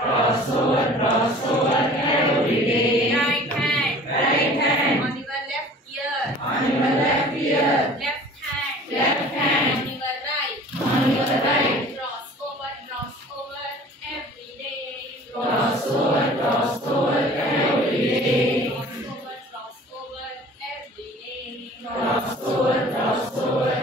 crossover, crossover every day. Right hand. Right hand. On your left ear. On your left ear. Left hand. Left hand. On your right. On your right. Cross over, cross over every day. Crossover, crossover every day. Cross over, cross over every day. Crossover, crossover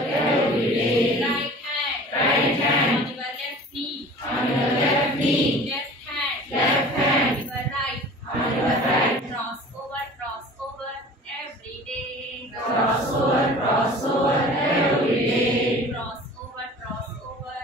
every day. Right hand. Right hand. On your left knee. On your left knee. Left Crossover, crossover every day. Cross over, cross over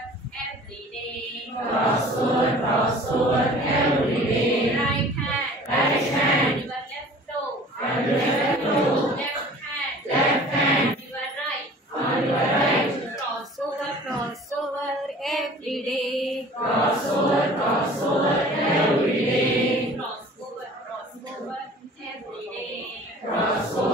every day. Crossover, crossover every day. Right hand. Right hand. Your left toe. Your left toe. Left hand. Left hand. Your right. On your right. Cross over, cross over every day. Crossover, crossover every day. Cross over, cross over every day. Crossover,